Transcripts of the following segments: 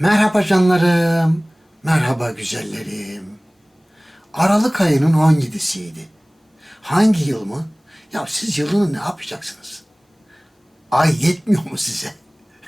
Merhaba canlarım, merhaba güzellerim. Aralık ayının 17'siydi. Hangi yıl mı? Ya siz yılını ne yapacaksınız? Ay yetmiyor mu size?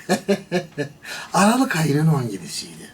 Aralık ayının 17'siydi.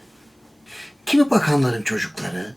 Kimi bakanların çocukları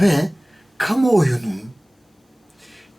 ve kamuoyunun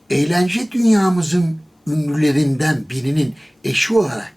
eğlence dünyamızın ünlülerinden birinin eşi olarak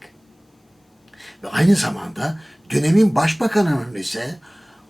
ve aynı zamanda dönemin başbakanının ise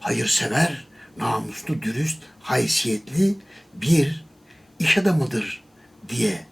hayırsever, namuslu, dürüst, haysiyetli bir iş adamıdır diye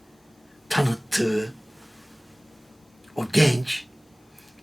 tanıttığı o genç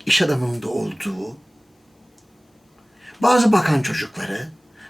iş adamının da olduğu bazı bakan çocukları,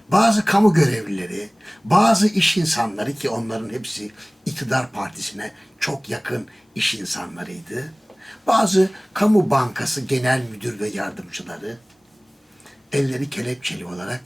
bazı kamu görevlileri, bazı iş insanları ki onların hepsi iktidar partisine çok yakın iş insanlarıydı. Bazı kamu bankası genel müdür ve yardımcıları elleri kelepçeli olarak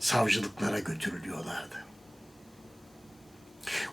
savcılıklara götürülüyorlardı.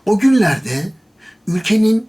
O günlerde ülkenin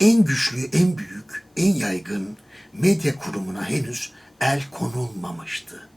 en güçlü, en büyük, en yaygın medya kurumuna henüz el konulmamıştı.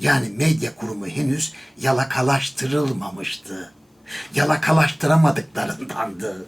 Yani medya kurumu henüz yalakalaştırılmamıştı. Yalakalaştıramadıklarındandı.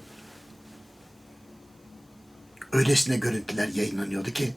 Öylesine görüntüler yayınlanıyordu ki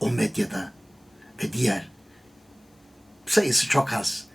o medyada ve diğer sayısı çok az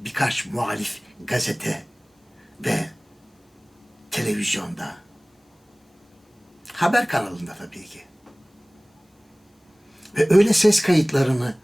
birkaç muhalif gazete ve televizyonda haber kanalında tabii ki. Ve öyle ses kayıtlarını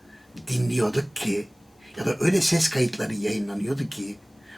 dinliyorduk ki ya da öyle ses kayıtları yayınlanıyordu ki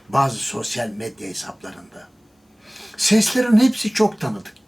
bazı sosyal medya hesaplarında. Seslerin hepsi çok tanıdıktı.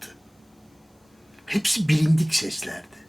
Hepsi bilindik seslerdi.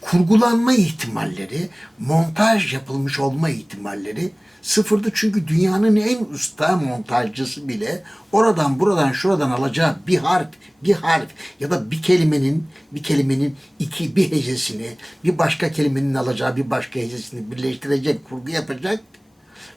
Kurgulanma ihtimalleri, montaj yapılmış olma ihtimalleri sıfırdı. Çünkü dünyanın en usta montajcısı bile oradan buradan şuradan alacağı bir harf, bir harf ya da bir kelimenin bir kelimenin iki bir hecesini bir başka kelimenin alacağı bir başka hecesini birleştirecek, kurgu yapacak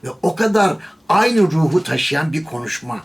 ve o kadar aynı ruhu taşıyan bir konuşma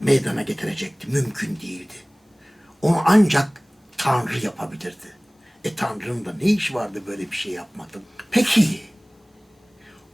meydana getirecekti. Mümkün değildi. Onu ancak Tanrı yapabilirdi. E Tanrı'nın da ne iş vardı böyle bir şey yapmadım. Peki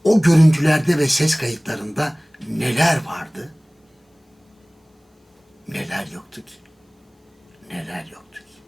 o görüntülerde ve ses kayıtlarında neler vardı? Neler yoktu ki? Neler yoktu ki?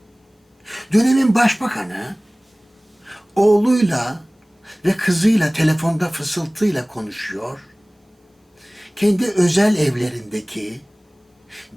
Dönemin başbakanı oğluyla ve kızıyla telefonda fısıltıyla konuşuyor. Kendi özel evlerindeki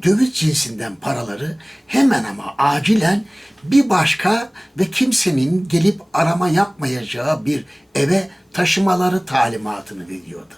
döviz cinsinden paraları hemen ama acilen bir başka ve kimsenin gelip arama yapmayacağı bir eve taşımaları talimatını veriyordu.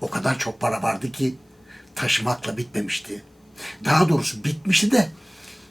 O kadar çok para vardı ki taşımakla bitmemişti. Daha doğrusu bitmişti de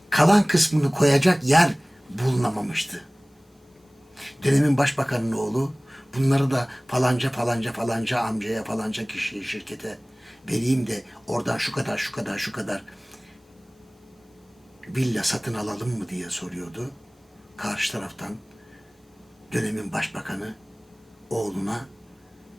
kalan kısmını koyacak yer bulunamamıştı. Dönemin başbakanının oğlu bunları da falanca falanca falanca amcaya falanca kişiye şirkete vereyim de oradan şu kadar şu kadar şu kadar villa satın alalım mı diye soruyordu. Karşı taraftan dönemin başbakanı oğluna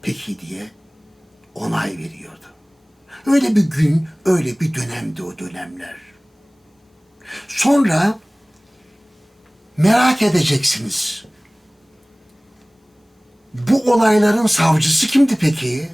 peki diye onay veriyordu. Öyle bir gün, öyle bir dönemdi o dönemler. Sonra merak edeceksiniz. Bu olayların savcısı kimdi peki?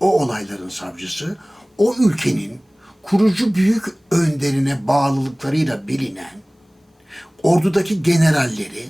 O olayların savcısı o ülkenin kurucu büyük önderine bağlılıklarıyla bilinen ordudaki generalleri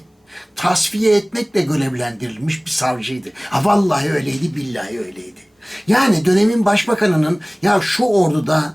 tasfiye etmekle görevlendirilmiş bir savcıydı. Ha vallahi öyleydi, billahi öyleydi. Yani dönemin başbakanının ya şu orduda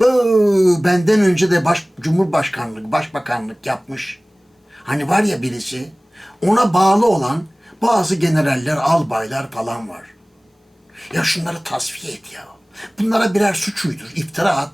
"Bö, benden önce de baş, cumhurbaşkanlık, başbakanlık yapmış. Hani var ya birisi ona bağlı olan bazı generaller, albaylar falan var. Ya şunları tasfiye et ya. Bunlara birer suç uydur, iftira at.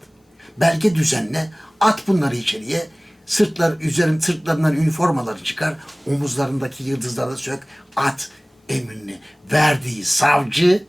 Belge düzenle, at bunları içeriye. Sırtlar, üzerin sırtlarından üniformaları çıkar, omuzlarındaki yıldızları sök, at emrini verdiği savcı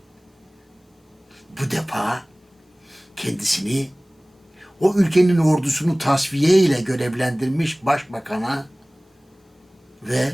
bu defa kendisini o ülkenin ordusunu tasfiye ile görevlendirmiş başbakana ve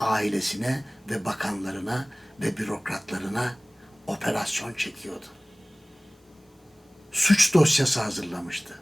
ailesine ve bakanlarına ve bürokratlarına operasyon çekiyordu. Suç dosyası hazırlamıştı.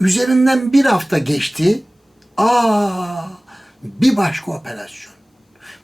Üzerinden bir hafta geçti. Aa, bir başka operasyon.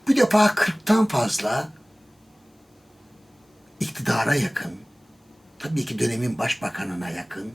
Bu defa 40'tan fazla iktidara yakın, tabii ki dönemin başbakanına yakın,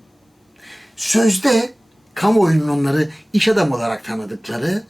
sözde kamuoyunun onları iş adamı olarak tanıdıkları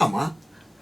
ama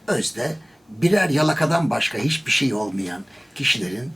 özde birer yalakadan başka hiçbir şey olmayan kişilerin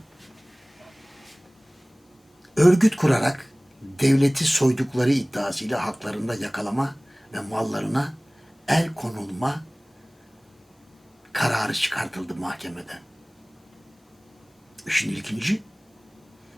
örgüt kurarak devleti soydukları iddiasıyla haklarında yakalama ve mallarına el konulma kararı çıkartıldı mahkemeden. İşin ilginci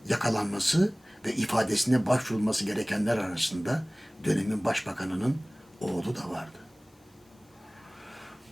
yakalanması ve ifadesine başvurulması gerekenler arasında dönemin başbakanının oğlu da vardı.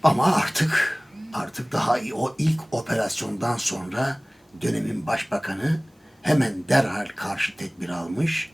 Ama artık artık daha iyi o ilk operasyondan sonra dönemin başbakanı hemen derhal karşı tedbir almış.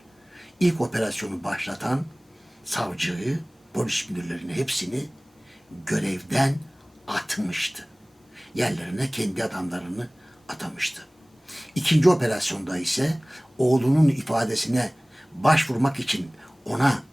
İlk operasyonu başlatan savcıyı, polis müdürlerini hepsini görevden atmıştı. Yerlerine kendi adamlarını atamıştı. İkinci operasyonda ise oğlunun ifadesine başvurmak için ona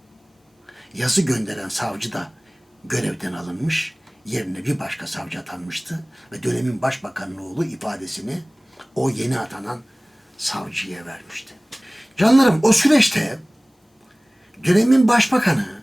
yazı gönderen savcı da görevden alınmış, yerine bir başka savcı atanmıştı ve dönemin başbakanının oğlu ifadesini o yeni atanan savcıya vermişti. Canlarım o süreçte dönemin başbakanı,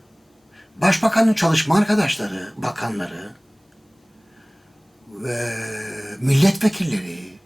başbakanın çalışma arkadaşları, bakanları ve milletvekilleri,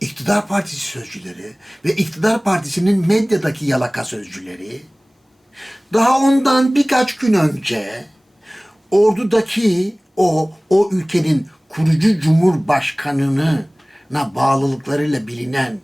iktidar partisi sözcüleri ve iktidar partisinin medyadaki yalaka sözcüleri daha ondan birkaç gün önce ordudaki o o ülkenin kurucu cumhurbaşkanına bağlılıklarıyla bilinen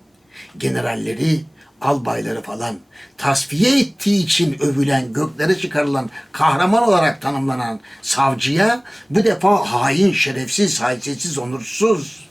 generalleri, albayları falan tasfiye ettiği için övülen, göklere çıkarılan, kahraman olarak tanımlanan savcıya bu defa hain, şerefsiz, haysiyetsiz, onursuz,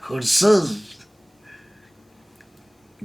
hırsız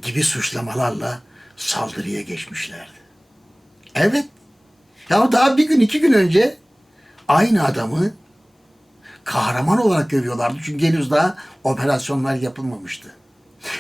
gibi suçlamalarla saldırıya geçmişlerdi. Evet. Ya daha bir gün iki gün önce aynı adamı kahraman olarak görüyorlardı. Çünkü henüz daha operasyonlar yapılmamıştı.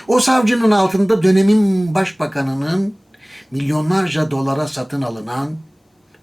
O savcının altında dönemin başbakanının milyonlarca dolara satın alınan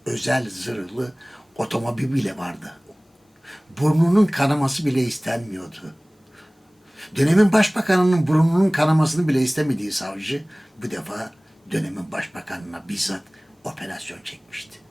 özel zırhlı otomobil bile vardı. Burnunun kanaması bile istenmiyordu. Dönemin başbakanının burnunun kanamasını bile istemediği savcı bu defa dönemin başbakanına bizzat operasyon çekmişti.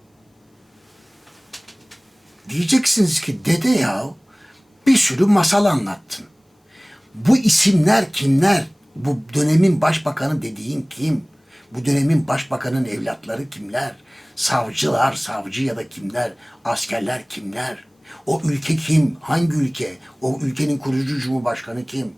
Diyeceksiniz ki dede ya bir sürü masal anlattın. Bu isimler kimler? Bu dönemin başbakanı dediğin kim? Bu dönemin başbakanın evlatları kimler? Savcılar, savcı ya da kimler? Askerler kimler? O ülke kim? Hangi ülke? O ülkenin kurucu cumhurbaşkanı kim?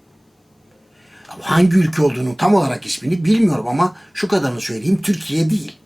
Hangi ülke olduğunu tam olarak ismini bilmiyorum ama şu kadarını söyleyeyim Türkiye değil.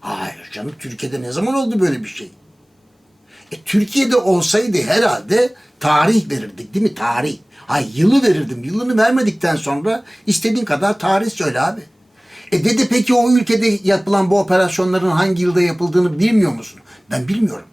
Hayır canım Türkiye'de ne zaman oldu böyle bir şey? E, Türkiye'de olsaydı herhalde tarih verirdik değil mi? Tarih. Hay yılı verirdim. Yılını vermedikten sonra istediğin kadar tarih söyle abi. E dedi peki o ülkede yapılan bu operasyonların hangi yılda yapıldığını bilmiyor musun? Ben bilmiyorum.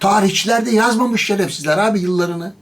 Tarihçiler de yazmamış şerefsizler abi yıllarını.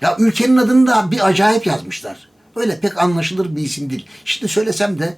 Ya ülkenin adını da bir acayip yazmışlar. Öyle pek anlaşılır bir isim değil. Şimdi söylesem de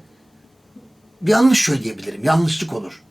bir yanlış söyleyebilirim. Yanlışlık olur.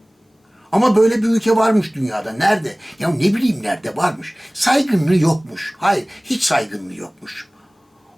Ama böyle bir ülke varmış dünyada. Nerede? Ya ne bileyim nerede varmış. Saygınlığı yokmuş. Hayır, hiç saygınlığı yokmuş.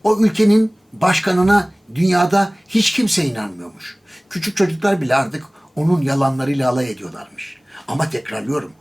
O ülkenin başkanına dünyada hiç kimse inanmıyormuş. Küçük çocuklar bile artık onun yalanlarıyla alay ediyorlarmış. Ama tekrarlıyorum.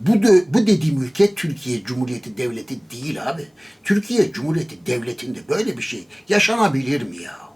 Bu, de, bu dediğim ülke Türkiye Cumhuriyeti Devleti değil abi. Türkiye Cumhuriyeti Devleti'nde böyle bir şey yaşanabilir mi ya?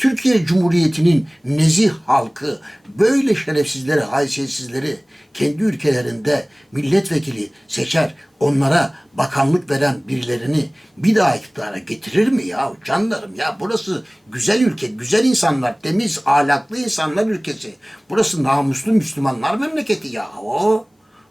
Türkiye Cumhuriyeti'nin nezih halkı böyle şerefsizleri, haysiyetsizleri kendi ülkelerinde milletvekili seçer, onlara bakanlık veren birilerini bir daha iktidara getirir mi ya canlarım ya burası güzel ülke, güzel insanlar, temiz, ahlaklı insanlar ülkesi. Burası namuslu Müslümanlar memleketi ya o.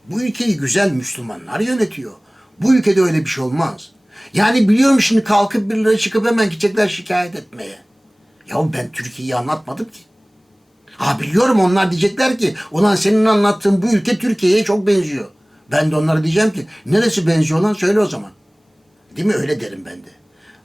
Bu ülkeyi güzel Müslümanlar yönetiyor. Bu ülkede öyle bir şey olmaz. Yani biliyorum şimdi kalkıp birileri çıkıp hemen gidecekler şikayet etmeye. Ya ben Türkiye'yi anlatmadım ki. Ha biliyorum onlar diyecekler ki ulan senin anlattığın bu ülke Türkiye'ye çok benziyor. Ben de onlara diyeceğim ki neresi benziyor lan söyle o zaman. Değil mi öyle derim ben de.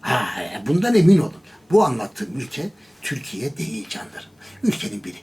Ha bundan emin olun. Bu anlattığım ülke Türkiye değil canlarım. Ülkenin biri.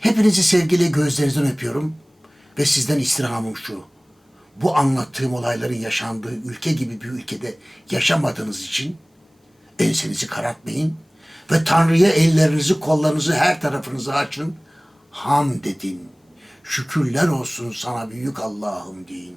Hepinizi sevgili gözlerinizden öpüyorum. Ve sizden istirhamım şu. bu anlattığım olayların yaşandığı ülke gibi bir ülkede yaşamadığınız için ensenizi karartmayın ve Tanrı'ya ellerinizi kollarınızı her tarafınızı açın. Ham dedin. Şükürler olsun sana büyük Allah'ım deyin.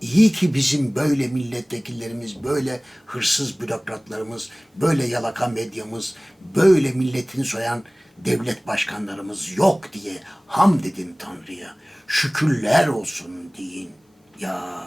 İyi ki bizim böyle milletvekillerimiz, böyle hırsız bürokratlarımız, böyle yalaka medyamız, böyle milletini soyan devlet başkanlarımız yok diye ham dedin Tanrı'ya. Şükürler olsun deyin. Ya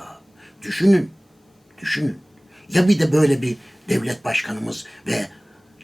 düşünün, düşünün. Ya bir de böyle bir devlet başkanımız ve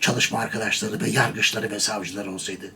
çalışma arkadaşları ve yargıçları ve savcıları olsaydı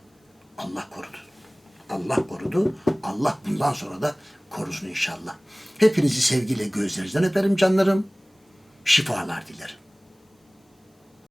Allah korudu. Allah korudu. Allah bundan sonra da korusun inşallah. Hepinizi sevgiyle gözlerinizden öperim canlarım. Şifalar dilerim.